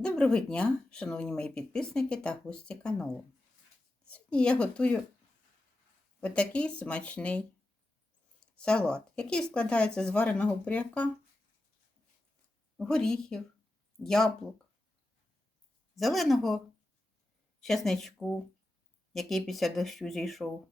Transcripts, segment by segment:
Доброго дня, шановні мої підписники та гості каналу. Сьогодні я готую отакий смачний салат, який складається з вареного буряка, горіхів, яблук, зеленого чесничку, який після дощу зійшов,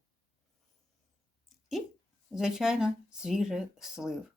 і, звичайно, свіжий слив.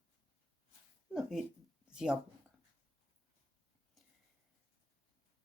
Ну, і з яблук.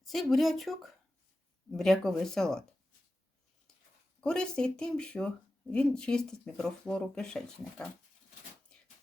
Цей бурячок, буряковий салат, корисний тим, що він чистить мікрофлору кишечника.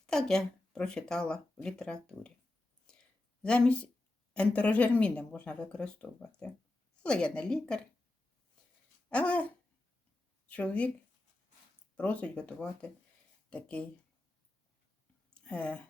Так я прочитала в літературі. Замість ентерожерміни можна використовувати. Але я не лікар. Але чоловік просить готувати такий е,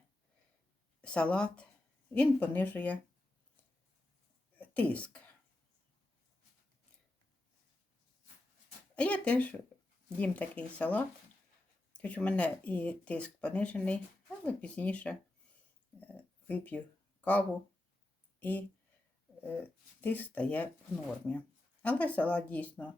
салат. Він понижує тиск. А я теж їм такий салат, хоч у мене і тиск понижений, але пізніше е, вип'ю каву і е, тиск стає в нормі. Але салат дійсно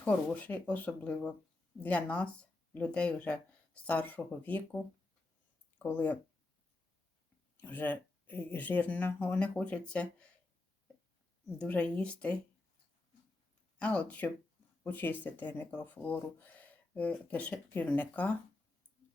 хороший, особливо для нас, людей вже старшого віку, коли вже жирного не хочеться дуже їсти. А от щоб почистити мікрофлору кишківника,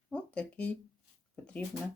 от такий потрібно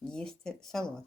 їсти салат.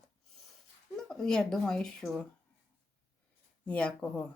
Ну, я думаю, що ніякого,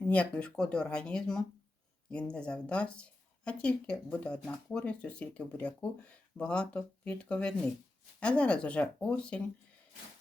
ніякої шкоди організму він не завдасть, а тільки буде одна користь, оскільки буряку багато клітковини. А зараз вже осінь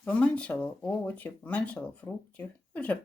поменшало овочів, поменшало фруктів. Вже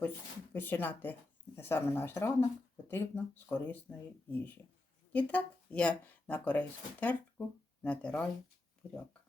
починати саме наш ранок потрібно з корисної їжі. І так я на корейську терку натираю буряк.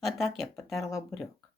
А так я потерла буряк.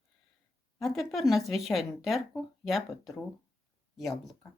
А тепер на звичайну терку я потру яблука.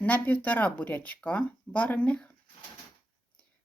На півтора бурячка варених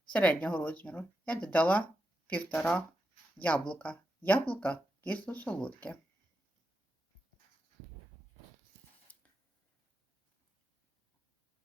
середнього розміру я додала півтора яблука. Яблука кисло солодке.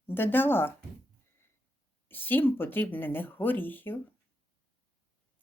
Додала 7 потрібних горіхів,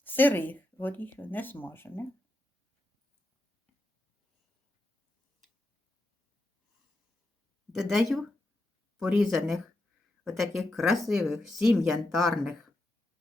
сирих горіхів, не смажених. Додаю порізаних, отаких красивих, сім янтарних,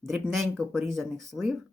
дрібненько порізаних слив.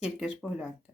Тільки ж погляньте,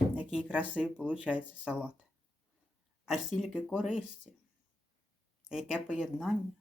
який красивий виходить салат. А стільки користі, яке поєднання.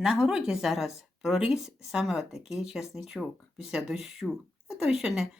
На городі зараз проріс саме отакий чесничок після дощу. А той, що не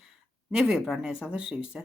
не вибраний, залишився.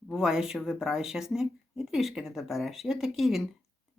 Буває, що вибираєш часник і трішки не добереш. І отакий він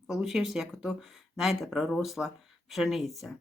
получився, як ото, знаєте, проросла пшениця.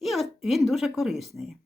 І от він дуже корисний,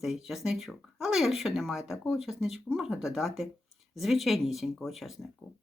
цей часничок. Але якщо немає такого часничку, можна додати звичайнісінького часнику.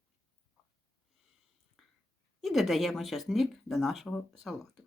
І додаємо часник до нашого салату.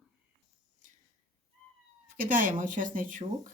Вкидаємо часничок,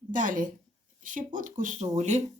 далі щепотку солі,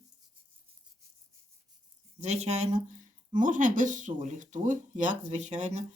звичайно, можна без солі, хто, як, звичайно,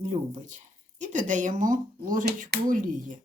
любить. І додаємо ложечку олії.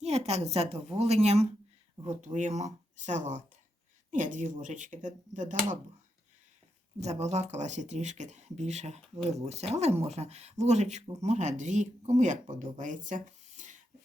І так з задоволенням готуємо салат. Я дві ложечки додала, бо забалакалась і трішки більше лилося. Але можна ложечку, можна дві, кому як подобається.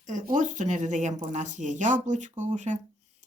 Е, Оцту не додаємо, бо в нас є яблучко вже.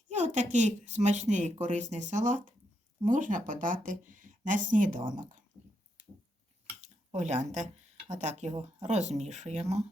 І отакий смачний і корисний салат можна подати на сніданок. Погляньте, отак його розмішуємо.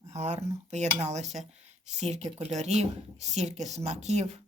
Гарно поєдналося стільки кольорів, стільки смаків.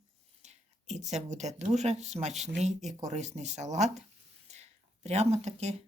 І це буде дуже смачний і корисний салат. Прямо таки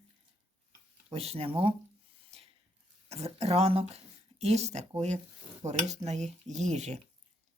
почнемо в ранок із такої корисної їжі.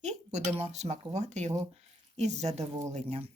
І будемо смакувати його із задоволенням.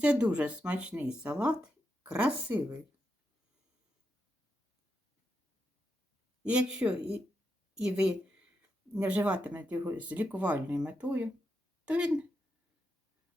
Це дуже смачний салат, красивий. І якщо і, і ви не вживатимете його з лікувальною метою, то він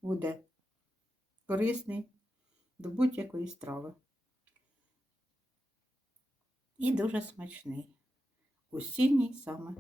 буде корисний до будь-якої страви. І дуже смачний. Осінній саме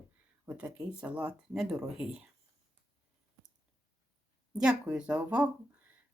отакий салат недорогий. Дякую за увагу.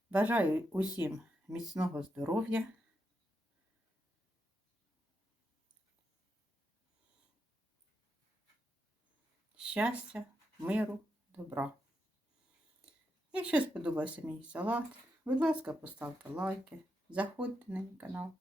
Бажаю усім міцного здоров'я. Щастя, миру, добра. Якщо сподобався мій салат, будь ласка, поставте лайки, заходьте на мій канал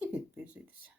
і підписуйтесь.